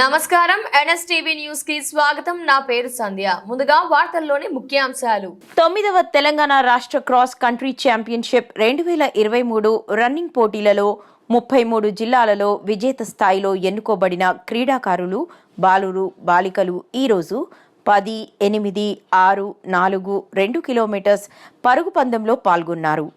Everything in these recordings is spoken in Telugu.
నమస్కారం. ఎన్ఎస్టీవీ న్యూస్కి స్వాగతం. నా పేరు సంధ్య. ముందుగా వార్తల్లోని ముఖ్యాంశాలు. తొమ్మిదవ తెలంగాణ రాష్ట్ర క్రాస్ కంట్రీ ఛాంపియన్షిప్ రెండు వేల ఇరవై మూడు రన్నింగ్ పోటీలలో ముప్పై మూడు జిల్లాలలో విజేత స్థాయిలో ఎన్నుకోబడిన క్రీడాకారులు బాలురు బాలికలు ఈరోజు పది ఎనిమిది ఆరు నాలుగు రెండు కిలోమీటర్స్ పరుగు పందెంలో పాల్గొన్నారు.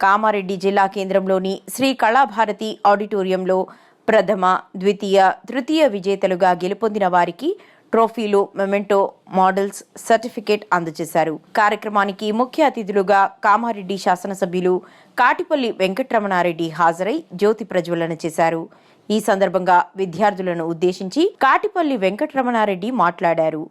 కామారెడ్డి జిల్లా కేంద్రంలోని శ్రీ కళాభారతి ఆడిటోరియంలో ప్రథమ ద్వితీయ తృతీయ విజేతలుగా గెలుపొందిన వారికి ట్రోఫీలు మెమెంటో మోడల్స్ సర్టిఫికేట్ అందజేశారు. కార్యక్రమానికి ముఖ్య అతిథులుగా కామారెడ్డి శాసనసభ్యులు కాటిపల్లి వెంకటరమణారెడ్డి హాజరై జ్యోతి ప్రజ్వలన చేశారు. ఈ సందర్భంగా విద్యార్థులను ఉద్దేశించి కాటిపల్లి వెంకటరమణారెడ్డి మాట్లాడారు.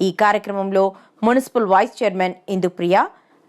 ఈ కార్యక్రమంలో మున్సిపల్ వైస్ చైర్మన్ ఇందుప్రియ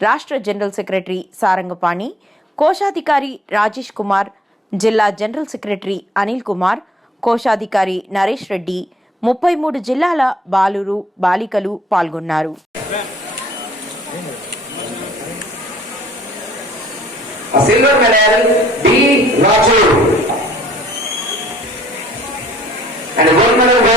రాష్ట్ర జనరల్ సెక్రటరీ సారంగపాణి కోశాధికారి రాజేష్ కుమార్ జిల్లా జనరల్ సెక్రటరీ అనిల్ కుమార్ కోశాధికారి నరేష్ రెడ్డి ముప్పై మూడు జిల్లాల బాలురు బాలికలు పాల్గొన్నారు.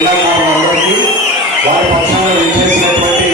వారి పక్షంలో విచ్చేసినటువంటి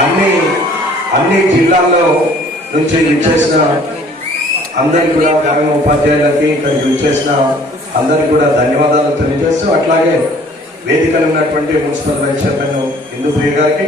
అన్ని అన్ని జిల్లాల్లో నుంచి విచ్చేసిన అందరికి కూడా గ్రామీణ ఉపాధ్యాయులకి ఇక్కడికి విచ్చేసిన అందరికి కూడా ధన్యవాదాలు తెలియజేస్తూ అట్లాగే వేదికలు ఉన్నటువంటి మున్సిపల్ వైస్ చైర్మన్ ఇందుప్రియ గారికి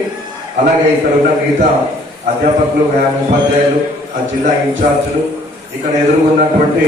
అలాగే ఇక్కడ ఉన్న మిగతా అధ్యాపకులు గ్రామీణ ఉపాధ్యాయులు ఆ జిల్లా ఇన్ఛార్జీలు ఇక్కడ ఎదుర్కొన్నటువంటి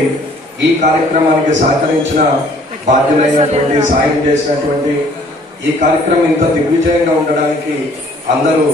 ఈ కార్యక్రమానికి సహకరించిన బాధ్యులైనటువంటి సాయం చేసినటువంటి ఈ కార్యక్రమం ఇంత దిగ్విజయంగా ఉండడానికి అందరూ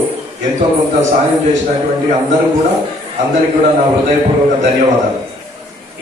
ఎంతో కొంత సాయం చేసినటువంటి అందరూ కూడా అందరికి కూడా నా హృదయపూర్వక ధన్యవాదాలు.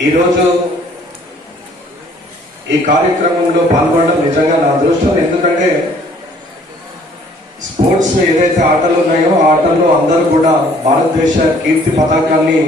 ఈరోజు ఈ కార్యక్రమంలో పాల్గొనడం నిజంగా నా అదృష్టం. ఎందుకంటే స్పోర్ట్స్ ఏదైతే ఆటలు ఉన్నాయో ఆ ఆటల్లో అందరూ కూడా భారతదేశ కీర్తి పతాకాన్ని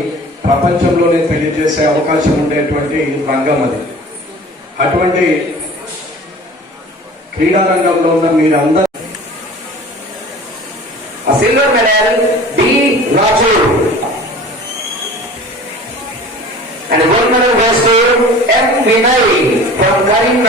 ప్రపంచంలోనే తెలియజేసే అవకాశం ఉండేటువంటి రంగం అది. అటువంటి క్రీడారంగంలో ఉన్న మీరు అందరూ medal B Raju and gold medal best M Vinay from Karim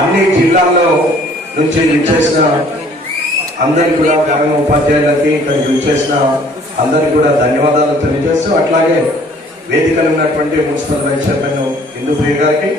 అన్ని జిల్లాల్లో నుంచి చేసిన అందరికి కూడా గ్రామీణ ఉపాధ్యాయులకి ఇక్కడికి విచ్చేసిన అందరికి కూడా ధన్యవాదాలు తెలియజేస్తూ అట్లాగే వేదికలు ఉన్నటువంటి మున్సిపల్ వైస్ చైర్మన్ ఇందుప్రియ గారికి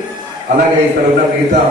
అలాగే ఇక్కడ ఉన్న మిగతా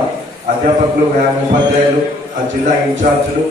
అధ్యాపకులు గ్రామీణ ఉపాధ్యాయులు ఆ జిల్లా ఇన్ఛార్జీలు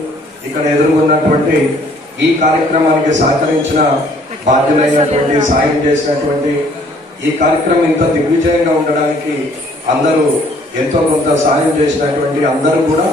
ఇక్కడ ఎదుర్కొన్నటువంటి ఈ కార్యక్రమానికి సహకరించిన బాధ్యులైనటువంటి సాయం చేసినటువంటి ఈ కార్యక్రమం ఇంత దిగ్విజయంగా ఉండడానికి అందరూ ఎంతో కొంత సాయం చేసినటువంటి అందరూ కూడా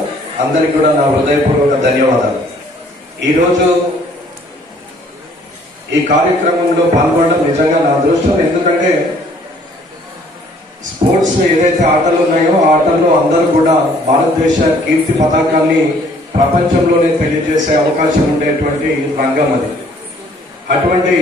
అందరికి కూడా నా హృదయపూర్వక ధన్యవాదాలు. ఈరోజు ఈ కార్యక్రమంలో పాల్గొనడం నిజంగా నా అదృష్టం. ఎందుకంటే స్పోర్ట్స్ ఏదైతే ఆటలు ఉన్నాయో ఆ ఆటల్లో అందరూ కూడా భారతదేశ కీర్తి పతాకాన్ని ప్రపంచంలోనే తెలియజేసే అవకాశం ఉండేటువంటి రంగం అది. అటువంటి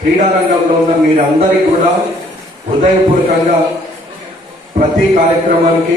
క్రీడా రంగంలో ఉన్న మీరందరికీ కూడా హృదయపూర్వకంగా ప్రతి కార్యక్రమానికి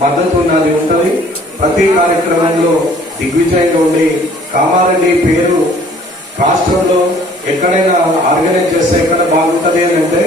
మద్దతు నాది ఉంటుంది. ప్రతి కార్యక్రమంలో దిగ్విజయంగా ఉండి కామారెడ్డి పేరు రాష్ట్రంలో ఎక్కడైనా ఆర్గనైజ్ చేస్తే ఎక్కడ బాగుంటుంది అని అంటే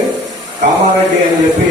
కామారెడ్డి అని చెప్పి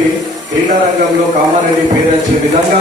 క్రీడా రంగంలో కామారెడ్డి పేరు వచ్చే విధంగా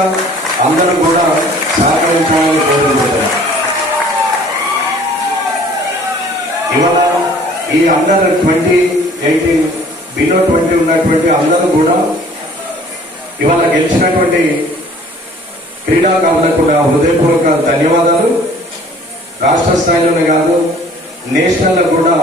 అందరూ కూడా సహకరించాలని కోరుకుంటున్నారు ఇవాళ ఈ under twenty eighteen below twenty ఉన్నటువంటి అందరూ కూడా ఇవాళ గెలిచినటువంటి క్రీడాకారులకు నా హృదయపూర్వక ధన్యవాదాలు. రాష్ట్ర స్థాయిలోనే కాదు నేషనల్ కూడా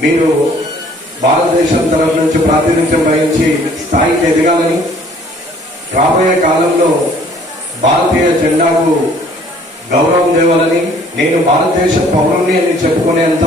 మీరు భారతదేశం తరఫు నుంచి ప్రాతినిధ్యం వహించి స్థాయికి ఎదగాలని రాబోయే కాలంలో భారతీయ జెండాకు గౌరవం దేవాలని నేను భారతదేశ పౌరుణ్ణి అని చెప్పుకునేంత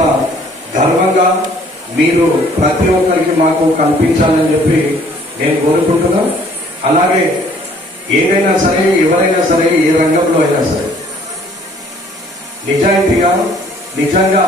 గర్వంగా మీరు ప్రతి ఒక్కరికి మాకు కల్పించాలని చెప్పి నేను కోరుకుంటున్నాను. అలాగే ఏదైనా సరే ఎవరైనా సరే ఏ రంగంలో అయినా సరే. నిజాయితీగా నిజంగా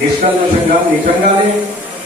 నిష్కల్మషంగా నిజంగానే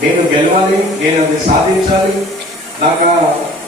నేను గెలవాలి నేను అది సాధించాలి. నాకు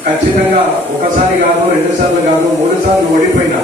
ఖచ్చితంగా ఒకసారి కాదు రెండు సార్లు కాదు మూడు సార్లు ఓడిపోయినా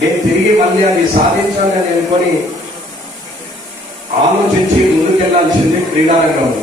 నేను తిరిగి మళ్ళీ అది సాధించాలి అని అనుకొని ఆలోచించి ముందుకెళ్ళాల్సింది క్రీడారంగంలో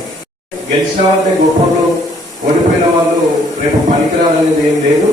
గెలిచిన వాళ్ళే గొప్పలు ఓడిపోయిన వాళ్ళు రేపు పనికిరాలనేది ఏం లేదు.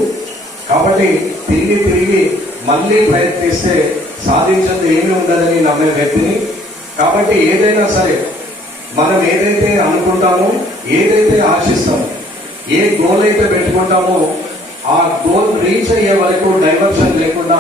కాబట్టి తిరిగి తిరిగి మళ్ళీ ప్రయత్నిస్తే సాధించదు ఏమీ ఉండదని నమ్మే వ్యక్తిని. కాబట్టి ఏదైనా సరే మనం ఏదైతే అనుకుంటామో ఏదైతే ఆశిస్తామో ఏ గోల్ అయితే పెట్టుకుంటామో ఆ గోల్ రీచ్ అయ్యే వరకు డైవర్షన్ లేకుండా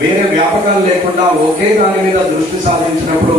వేరే వ్యాపకాలు లేకుండా ఒకే దాని మీద దృష్టి సాధించినప్పుడు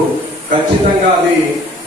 ఖచ్చితంగా అది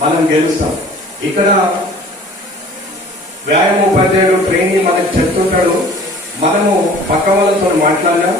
మనం గెలుస్తాం. ఇక్కడ వ్యాయామ ఉపాధ్యాయుడు ట్రైనింగ్ మనకు చెప్తుంటాడు మనము పక్క వాళ్ళతో మాట్లాడినా.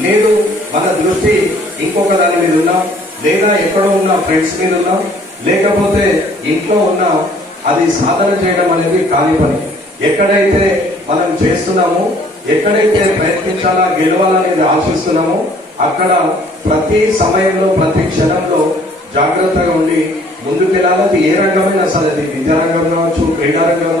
లేదు మన దృష్టి ఇంకొక దాని మీద ఉన్నాం. లేదా ఎక్కడో ఉన్న ఫ్రెండ్స్ మీద ఉన్నాం. లేకపోతే ఇంట్లో ఉన్న అది సాధన చేయడం అనేది కాని పని. ఎక్కడైతే మనం చేస్తున్నామో ఎక్కడైతే ప్రయత్నించాలా గెలవాలనేది ఆశిస్తున్నామో అక్కడ ప్రతి సమయంలో ప్రతి క్షణంలో జాగ్రత్తగా ఉండి ముందుకెళ్ళాలి? అది ఏ రంగమైనా సరే అది విద్యా రంగం కావచ్చు క్రీడా రంగం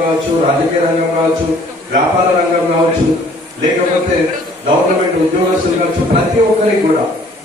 కావచ్చు రాజకీయ రంగం కావచ్చు వ్యాపార రంగం కావచ్చు లేకపోతే గవర్నమెంట్ ఉద్యోగస్తులు కావచ్చు ప్రతి ఒక్కరికి కూడా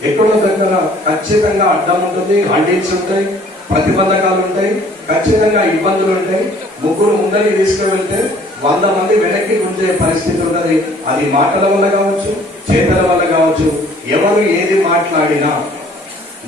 ఎక్కడో దగ్గర ఖచ్చితంగా అడ్డం ఉంటుంది హండిల్స్ ఉంటాయి ప్రతిబంధకాలు ఉంటాయి ఖచ్చితంగా ఇబ్బందులు ఉంటాయి. ముగ్గురు ముందరికి తీసుకువెళ్తే వంద మంది వెనక్కి గుంజే పరిస్థితి ఉన్నది అది మాటల వల్ల కావచ్చు చేతల వల్ల కావచ్చు ఎవరు ఏది మాట్లాడినా.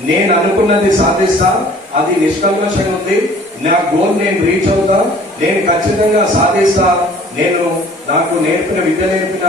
నేను అనుకున్నది సాధిస్తా అది నిష్కల్మషంగా ఉంది. నా గోల్ నేను రీచ్ అవుతా నేను ఖచ్చితంగా సాధిస్తా. నేను నాకు నేర్పిన విద్య నేర్పిన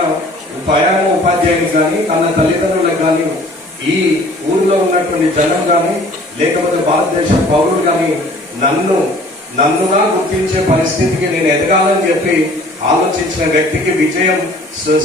వ్యాయామ ఉపాధ్యాయుని కానీ తన తల్లిదండ్రులకు కానీ ఈ ఊరిలో ఉన్నటువంటి జనం కానీ లేకపోతే భారతదేశ పౌరులు కానీ నన్ను నన్నుగా గుర్తించే పరిస్థితికి నేను ఎదగాలని చెప్పి ఆలోచించిన వ్యక్తికి విజయం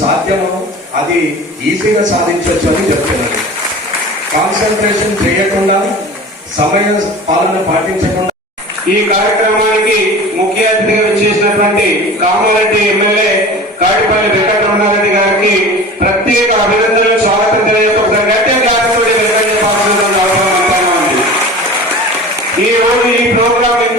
సాధ్యమో అది ఈజీగా సాధించవచ్చు అని చెప్తున్నాను. కాన్సన్ట్రేషన్ చేయకుండా సమయ పాలన పాటించకుండా ఈ కార్యక్రమానికి ముఖ్య అతిథిగా విచ్చేసినటువంటి కామారెడ్డి ఎమ్మెల్యే కాటిపల్లి వెంకటరమణారెడ్డి గారికి ప్రత్యేక అభినందనలు స్వాగతం